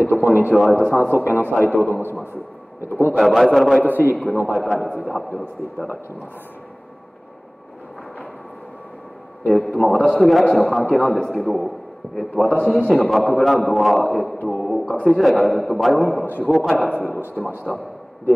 えっと、こんにちは。えっと、酸素系の斉藤と申します。えっと、今回はバイザルバイトシークのパイプラインについて発表させていただきます。えっと、まあ、私とギャラクシーの関係なんですけど、えっと、私自身のバックグラウンドは、えっと、学生時代からずっとバイオインフの手法開発をしてました。で、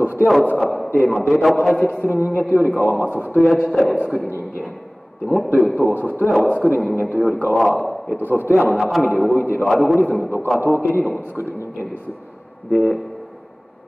ソフトウェアを使って、まあ、データを解析する人間というよりかは、まあ、ソフトウェア自体を作る人間でもっと言うとソフトウェアを作る人間というよりかは、えっと、ソフトウェアの中身で動いているアルゴリズムとか統計理論を作る人間です。で、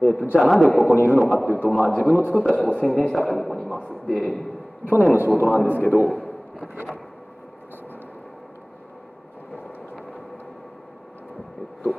えっと、じゃあなんでここにいるのかっていうと、まあ、自分の作った人を宣伝したくてここにいます。で去年の仕事なんですけどえっと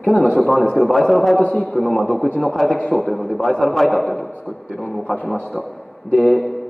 去年の仕事なんですけど、バイサルファイトシークのまあ独自の解析書というので、バイサルファイターというのを作って論文を書きました。で、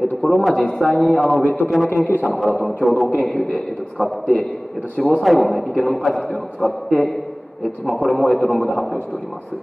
えっと、これをまあ実際にあのウェット系の研究者の方との共同研究で、えっと、使って、えっと、死亡細胞のエピゲノム解析というのを使って、えっとまあ、これも、えっと、論文で発表しております。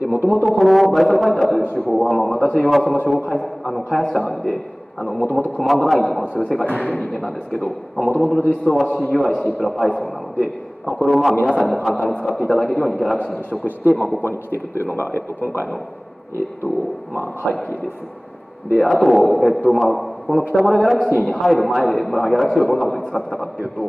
で、もともとこのバイサルファイターという手法は、まあ、私はその手法開あの開発者なんで、あの、もともとコマンドラインとかのそういう世界にいる人間なんですけど、もともとの実装は CUI、C プラ Python なので、まあ、これをまあ皆さんに簡単に使っていただけるように Galaxy に移植して、まあ、ここに来ているというのが、えっと、今回の、えっと、まあ、背景です。で、あと、えっと、まあ、このピタゴラギャラクシーに入る前で、まあ、ギャラクシーをどんなことに使ってたかっていうと、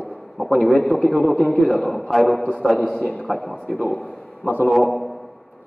まあ、ここにウェット共同研究者とのパイロットスタディ支援って書いてますけど、まあ、その、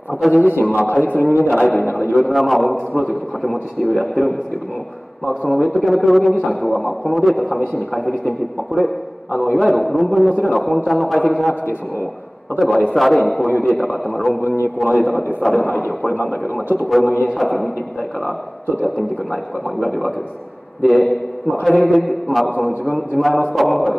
私自身、まあ、解析する人間ではないと言いながら、いろいろな、まあ、オンスプロジェクトを掛け持ちしていろいろやってるんですけども、まあ、そのウェット系の共同研究者の人が、まあ、このデータ試しに解析してみて、まあ、これ、あの、いわゆる論文に載せるような本ちゃんの解析じゃなくて、その、例えば SRA にこういうデータがあって、まあ、論文にこのデータがあって SRA のアイディアはこれなんだけど、まあ、ちょっとこれの遺伝子発見を見てみたいから、ちょっとやってみてくれないとか、まあ、言われるわけです。で、まあ、解析で、まあ、その自分、自前のスパコンとかで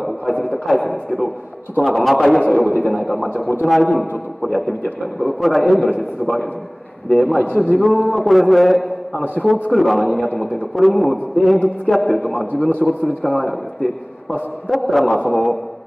こう解析して返すんですけど、ちょっとなんかマーカー要素がよく出てないから、まあ、じゃあこっちの ID もちょっとこれやってみてとか、これがエンドレスで続くわけです。で、まあ、一応自分はこれで、あの、手法を作る側の人間だと思ってると、これにもう延々と付き合ってると、まあ、自分の仕事する時間がないわけです。で、まあ、だったら、まあ、その、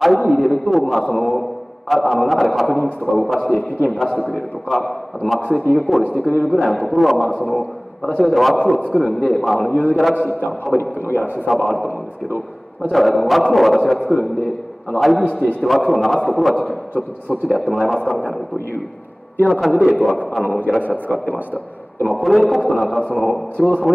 ID 入れると、まあ、その、ああの中で Cufflinks とか動かして FPKM 出してくれるとか、あと MaxAPI コールしてくれるぐらいのところは、まあ、その、私がじゃあワークフローを作るんで、まあ、あの UseGalaxy ってあのパブリックのギャラクシーサーバーあると思うんですけど、まあ、じゃあのワークフローを私が作るんで、あの ID 指定してワークフローを流すところはちょっとちょっとそっちでやってもらえますかみたいなことを言うっていうような感じで、えっと、あのギャラクシーは使ってました。でまあ、これ書くとなんかその仕事サボ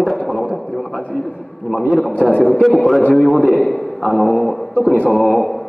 りたくてこんなことやってるような感じに、見えるかもしれないですけど結構これは重要であの特にその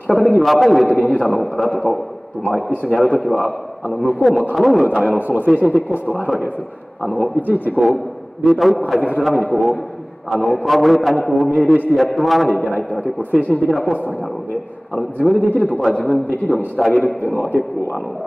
比較的若いウェット研究者の方とかと、まあ、一緒にやるときはあの向こうも頼むためのその精神的コストがあるわけです。あのいちいちこうデータを1個解析するためにこうあのコラボレーターにこう命令してやってもらわなきゃいけないっていうのは結構精神的なコストになるのであの自分でできるところは自分でできるようにしてあげるっていうのは結構あの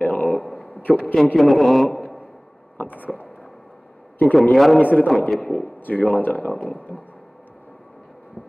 あの研究のこの何ですか研究を身軽にするために結構重要なんじゃないかなと思ってます。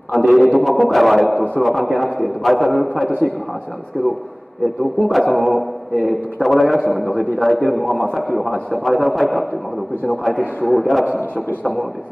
あで、えっとまあ、今回は、えっと、それは関係なくて、えっと、バイタルファイトシークの話なんですけど、えっと、今回その、えっと、ピタゴラギャラクシーに載せていただいているのは、まあ、さっきお話ししたバイタルファイターという、まあ、独自の解析書をギャラクシーに移植したものです。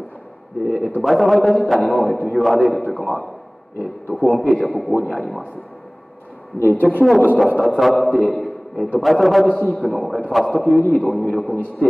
で、えっと、バイタルファイター自体の、えっと、URL というか、まあ、えっと、ホームページはここにあります。で、一応機能としては2つあって、えっと、バイタルファイトシークの、えっと、ファスト Q リードを入力にして、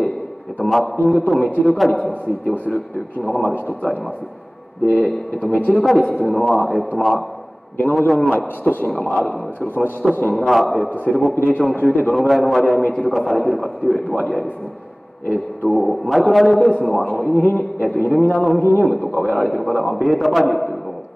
えっと、マッピングとメチル化率の推定をするという機能がまず1つあります。で、えっと、メチル化率というのは、えっと、まあ、ゲノム上にまあシトシンがまああると思うんですけど、そのシトシンが、えー、とセルポピレーション中でどのぐらいの割合メチル化されてるかっていう、えー、と割合ですね。えっと、マイクロアレイベースのあのイ,、えっと、イルミナのインフィニウムとかをやられてる方は、ベータバリューというのを、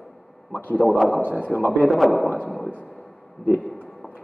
まあ、聞いたことあるかもしれないですけど、まあ、ベータバリューと同じものです。で、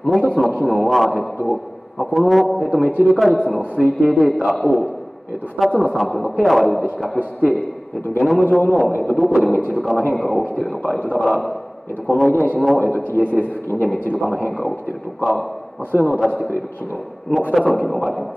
もう一つの機能は、えっと、まあ、この、えっと、メチル化率の推定データを、えっと、2つのサンプルのペア割りで比較して、えっと、ゲノム上の、えっと、どこでメチル化の変化が起きているのか、えっと、だから、えー、とこの遺伝子の、えー、と TSS 付近でメチル化の変化が起きているとか、まあ、そういうのを出してくれる機能の2つの機能がありま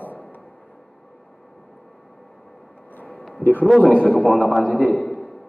す。で、フローズにするとこんな感じで、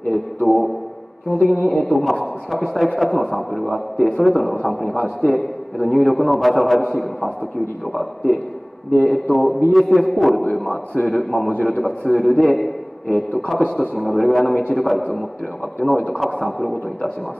えっ、と、基本的に、えっ、と、まあ、比較したい2つのサンプルがあって、それぞれのサンプルに関して、えっ、と、入力のバイタルファイルシークのファースト Q リードがあって、で、えっと、BSF コールという、まあ、ツール、まあ、モジュールというかツールで、えっと、各シトシンがどれぐらいのメチル化率を持っているのかっていうのを、えっと、各サンプルごとに出します。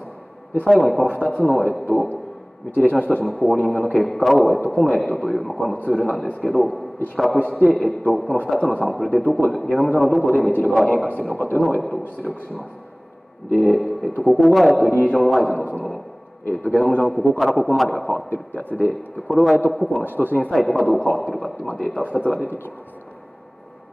で最後にこの2つの、えっと、ミチレーションシトシのコーリングの結果を、えっと、コメットという、まあ、これもツールなんですけど、比較して、えっと、この2つのサンプルでどこでゲノム上のどこでメチル化が変化しているのかというのを、えっと、出力します。で、えっと、ここが、えっと、リージョンワイズのその、えーと、ゲノム上のここからここまでが変わってるってやつでこれは、えーと、個々のシトシンサイトがどう変わってるかっていう、まあ、データ2つが出てきます。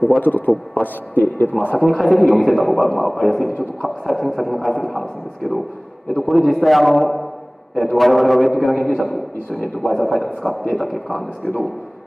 ここはちょっと突破して、えーとまあ、先に解析を見せた方がまあ分かりやすいんでちょっと最初に先に解析話すんですけど、えー、とこれ実際あの、えー、と我々はウェット系の研究者と一緒に、えー、とバイザーファイター使ってた結果なんですけど、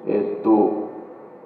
えーと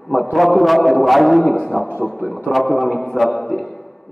まあ、トラックが、えー、と IGD のスナップショットでトラックが3つあって、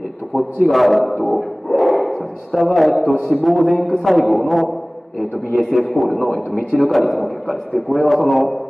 えー、とこっちが、えー、と下が、えっと、脂肪前駆細胞の、えっと、BSF コールの、えっと、メチルカリスの結果です。で、これはその、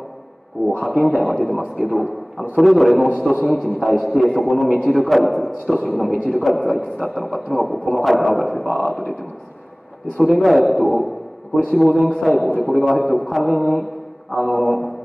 こう、波形みたいなのが出てますけど、あのそれぞれのシトシン値に対して、そこのメチル化率、シトシンのメチル化率がいくつだったのかっていうのが、こう細かいグラフでバーッと出てます。で、それが、えっと、これ脂肪前駆細胞で、これが、えっと、完全に、あの、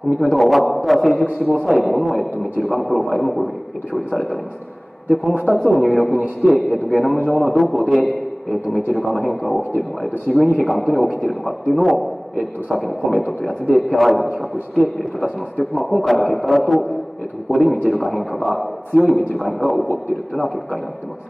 コミットメントが終わった成熟脂肪細胞の、えっと、メチル化のプロファイルもこういうふうに、えっと、表示されております。でこの2つを入力にして、えっと、ゲノム上のどこで、えっと、メチル化の変化が起きているのか、えっと、シグニフィカントに起きているのかっていうのを、えっと、さっきのコメントというやつでペアワイドに比較して、えっと、出します。で、まあ、今回の結果だと、えっと、ここでメチル化変化が強いメチル化変化が起こっているっていうのは結果になってます。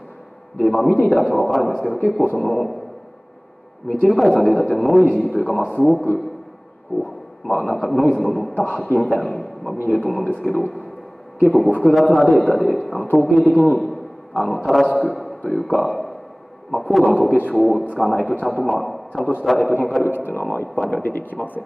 で、まあ、見ていただくと分かるんですけど結構そのメチル化率のデータってノイジーというか、まあ、すごくこう、まあ、なんかノイズの乗った波形みたいなのを、見えると思うんですけど結構こう複雑なデータであの統計的にあの正しくというか、まあ、高度の統計手法を使わないとちゃんと、まあ、ちゃんとした、っと、変化領域っていうのは、まあ、一般には出てきません。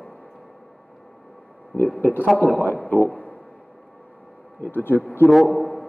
で、えっと、さっきのが、えっと、えっと、10キロ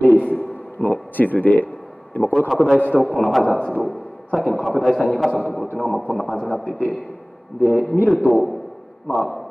ベースの地図で、でまあ、これ拡大するとこんな感じなんですけど、さっきの拡大した2箇所のところっていうのが、まあ、こんな感じになってて、で、見ると、まあ、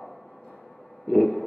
えっ、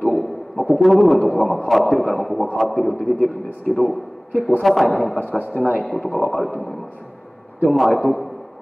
まあ、ここの部分とかがまあ変わってるから、まあ、ここが変わってるよって出てるんですけど、結構些細な変化しかしてないことがわかると思います。でもまあ、えっと、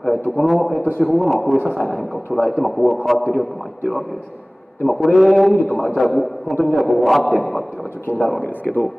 えっと、この、えっと、手法がまあこういう些細な変化を捉えて、まあ、ここが変わってるよとまあ言ってるわけです。で、まあ、これを見ると、まあ、じゃあ、本当にじゃあここが合ってるのかっていうのがちょっと気になるわけですけど、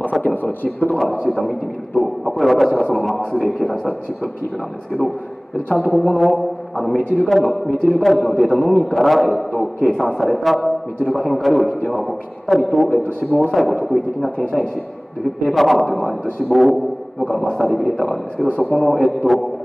まあ、さっきのそのチップとかのデータを見てみると、まあ、これ私がそのマックスで計算したチップのピークなんですけど、ちゃんとここのあのメチルガルのメチルガルのデータのみから、えっと、計算されたメチル化変化領域っていうのはこうぴったりと、えっと、脂肪細胞特異的な転写因子ペーパーバンというのは、えっと、脂肪のマスターレギュレーターがあるんですけどそこの、えっと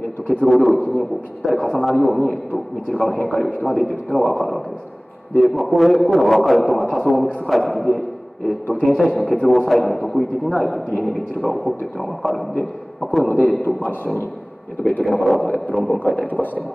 えっと、結合領域にこうぴったり重なるように、えっと、メチル化の変化領域が出てるっていうのが分かるわけです。で、まあ、これこういうのが分かると、まあ、多層ミックス解析で、えっと、転写因子の結合細胞に特異的な、えっと、DNA メチルが起こってるっていうのが分かるんで、まあ、こういうので、えっとまあ、一緒にえっと、ベッド系の方々がやって論文書いたりとかしてま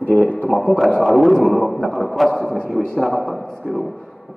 す。で、えっとまあ、今回はアルゴリズムの中で詳しく説明する用意してなかったんですけど、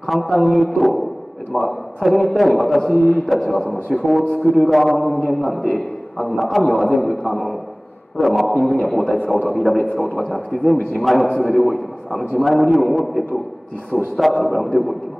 簡単に言うと、えっとまあ、最初に言ったように私たちはその手法を作る側の人間なんで、あの中身は全部、あの例えばマッピングには包帯使おうとか BW 使おうとかじゃなくて、全部自前のツールで動いてます。あの自前の理論を、えっと、実装したプログラムで動いてます。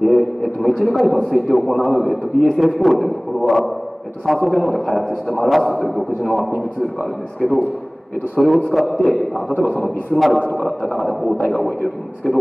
で、えっと、メチルカリの推定を行う、えっと、BSF コールというところは、えっと、酸素ゲノムで開発した、まあ、ラストという独自のマッピングツールがあるんですけど、えっと、それを使ってあ例えばそのビスマルクとかだったら中で包帯が動いてると思うんですけど、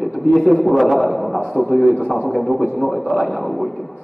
えっと、BSF コールは中でこのラストという、えっと、酸素系独自の、えっと、アライナーが動いています。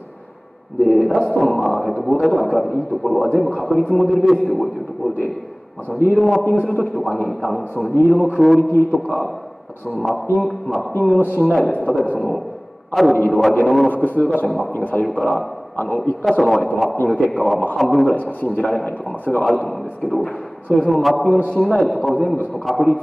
で、ラストの、まあえっと、包帯とかに比べていいところは全部確率モデルベースで動いているところで、まあ、そのリードをマッピングするときとかにあのそのリードのクオリティとかそのマッピングマッピングの信頼率例えばそのあるリードはゲノムの複数箇所にマッピングされるからあの1箇所の、えっと、マッピング結果はまあ半分ぐらいしか信じられないとか、まあ、そういうのがあると思うんですけどそういうそのマッピングの信頼とかを全部その確率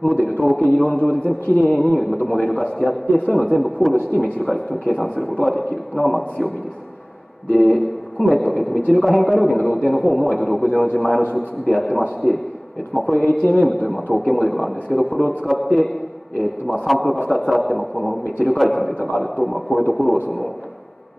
モデル統計理論上で全部きれいにモデル化してやってそういうのを全部考慮してメチル化率を計算することができるというのがまあ強みです。で、コメット、えっと、メチル化変化量源の同定の方も、えっと、独自の自前の書でやってまして、えっとまあ、これ HMM というまあ統計モデルがあるんですけど、これを使って、えーとまあ、サンプルが2つあって、まあ、このメチルカリスのデータがあると、まあ、こういうところをその、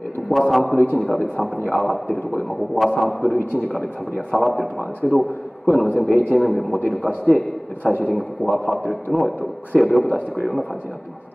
えー、とここはサンプル1に比べてサンプル2が上がってるところで、まあ、ここはサンプル1に比べてサンプル2が下がってるところなんですけどこういうのを全部 HMM でモデル化して、えー、最終的にここが変わってるっていうのを、えー、と精度よく出してくれるような感じになってます。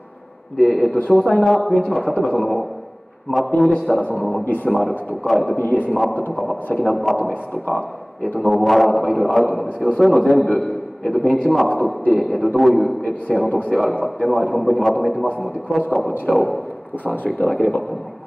で、えー、と詳細なベンチマーク例えばそのマッピングでしたらそのビスマルクとか、えー、と BS マップとか先なバトメスとか、えー、とノーボアランとかいろいろあると思うんですけどそういうのを全部えー、とベンチマーク取って、えー、とどういう、えー、と性能特性があるのかっていうのは論文にまとめてますので詳しくはこちらをご参照いただければと思います。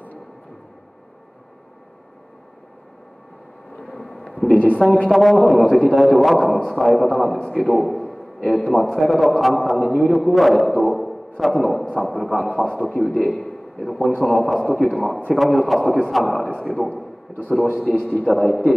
で実際にピタゴラの方に載せていただいているワークの使い方なんですけど、えーとまあ、使い方は簡単で入力は、えー、と2つのサンプルからのファースト Q で、えっと、ここにそのファスト Q と、まあ、セカンドファスト Q スタンダーですけど、えっと、それを指定していただいて、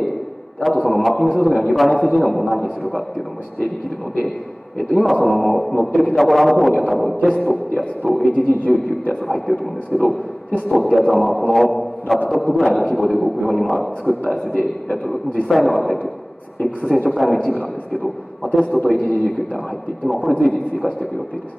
あとそのマッピングするときのリバレンスジノムを何にするかっていうのも指定できるので、えっと、今その載ってるピタゴラの方には多分テストってやつと HG19 ってやつが入ってると思うんですけど、テストってやつはまあこのラップトップぐらいの規模で動くようにまあ作ったやつで、えっと、実際のは、えっと、X 染色体の一部なんですけど、まあ、テストと HG19 ってのが入っていて、まあ、これ随時追加していく予定です。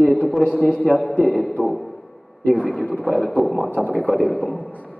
で、えっと、これ指定してやって、えっと、エグゼキュートとかやると、まあ、ちゃんと結果が出ると思います。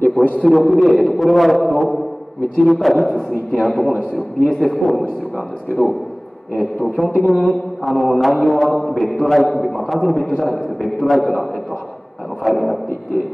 で、これ出力で、えっと、これは、えっと、メチルか率推定のところの出力、BSF コールの出力なんですけど、えっと、基本的にあの内容はベッドライク、まあ、完全にベッドじゃないんですけど、ベッドライクな、えっと、あのファイルになっていて、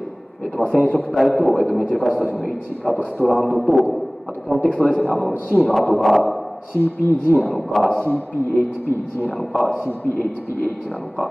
えっとまあ、染色体と、えっと、メチル化質としての位置、あとストランドと、あとコンテクストですね、あの C の後が CPG なのか、CPHPG なのか、CPHPH なのか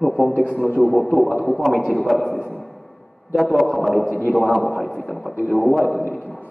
のコンテクストの情報と、あとここはメチル化率ですね。で、あとはカバレッジ、リードが何本貼り付いたのかっていう情報が、えっと、出てきます。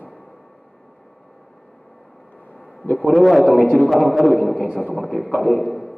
で、これは、えっと、メチル化変化領域の検出のところの結果で、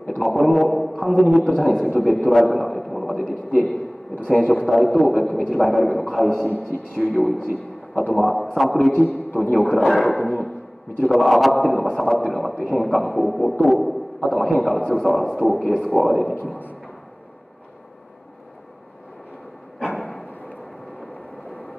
えっと、まあ、これも完全にベッドじゃないんですけど、ベッドライクな、えっと、ものが出てきて、えっと、染色体と、えっと、メチル化変化領域の開始位置、終了位置、あと、まあ、サンプル1と2を比べたときに、メチル化が上がってるのか下がってるのかっていう変化の方法と、あと、まあ、変化の強さを表す統計スコアが出てきます。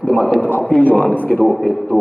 で、まあ、えっと、発表以上なんですけど、えっと、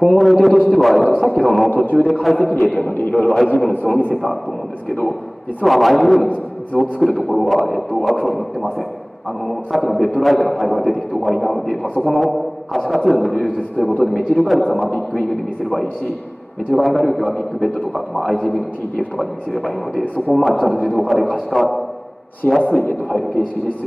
今後の予定としては、えっとさっきその途中で解析例というのでいろいろ IGV の図を見せたと思うんですけど、実は IGV の図を作るところは、えっと、ワークフローに載ってません。あの、さっきのベッドライトのファイルが出てきて終わりなので、まあ、そこの可視化ツールの充実ということで、メチル化率はまあ bigWig で見せればいいし、メチル化領域は bigBed とか、まあ、IGV の TDF とかで見せればいいので、そこをまあちゃんと自動化で可視化しやすい、えっと、ファイル形式で出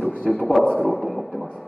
力しているところは作ろうと思ってます。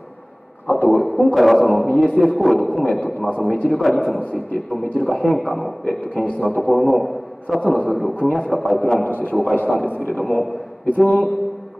あと、今回はその BSF コールとコメントと、まあ、そのメチル化率の推定とメチル化変化の、えっと、検出のところの2つのツールを組み合わせたパイプラインとして紹介したんですけれども、別に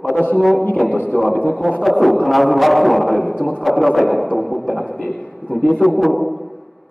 私の意見としては、別にこの2つを必ずワークフローの中でどっちも使ってくださいと思ってなくて、別に BSF コール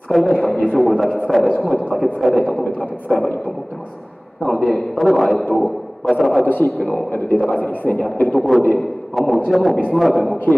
使いたい人は BSF コールだけ使えばいし、コメントだけ使いたい人はコメントだけ使えばいいと思ってます。なので、例えば、えっと、バイサラファイトシークのデータ解析すでにやってるところで、まあ、もううちはもうビスマルクの経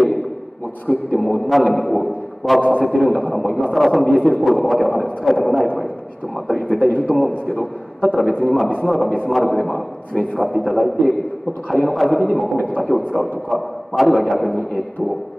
作ってもう何年もこうワークさせてるんだからもう今更その BSF コードとかわけわかんない使いたくないとかいう人も絶対いると思うんですけどだったら別にまあビスマルクはビスマルクでまあ常に使っていただいてもっと仮の解析でもコメントだけを使うとかあるいは逆にえっと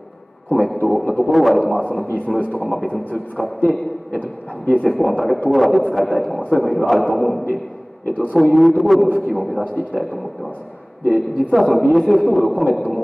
コメントのところは、えっと、まあその B スムースとかまあ別のツール使って、えっと、BSF コードのところだけ使いたいとか、そういうのいろいろあると思うんで、えっと、そういうところの普及を目指していきたいと思ってます。で、実はその BSF トールコメントも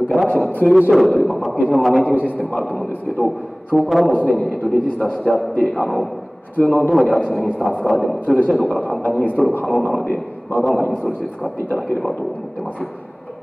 ギャラクシーのツールシェルという、まあ、パッケージのマネージングシステムもあると思うんですけど、そこからもうすでに、えっと、レジスタしてあって、あの普通のどのギャラクシーのインスタンスからでもツールシェルドから簡単にインストール可能なので、まあ、ガンガンインストールして使っていただければと思ってます。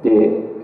で、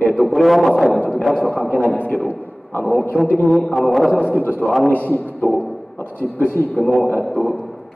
えっと、これはまあ最後にちょっとギャラクシーは関係ないんですけど、あの基本的にあの私のスキルとしてはアンネシークと、あとチップシークの、えっと、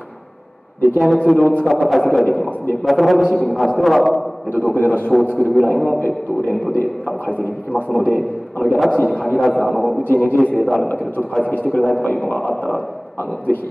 出来合いのツールを使った解析ができます。で、バイトライブシークに関しては、えっと、独自の書を作るぐらいの、えっと、連動であの解析できますので、あの、ギャラクシーに限らず、あの、うちに人生があるんだけど、ちょっと解析してくれないとかいうのがあったら、あの、ぜひ、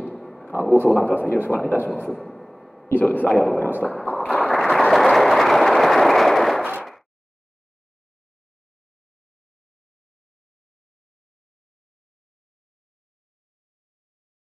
あの、ご相談ください。よろしくお願いいたします。以上です。ありがとうございました。